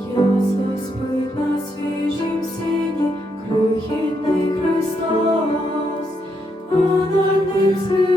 Ясно спить на свіжім сіні, Христос, а над ним.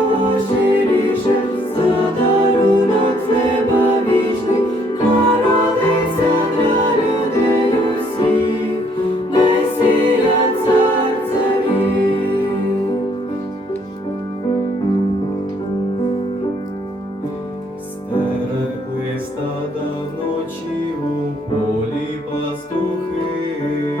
ночі у полі пастухи,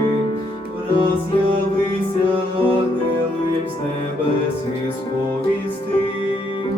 враз явився ангелим з небес і сповістив.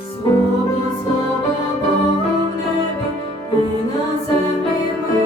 Слава, слава Бога в небі і на землі ми,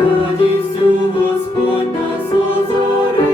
радістю Господь нас озарив.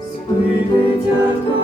Спи, дитятко,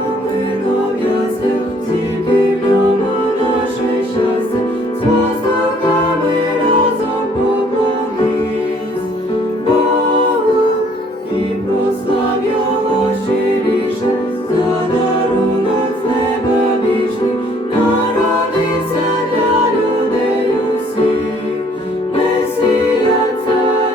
people's love.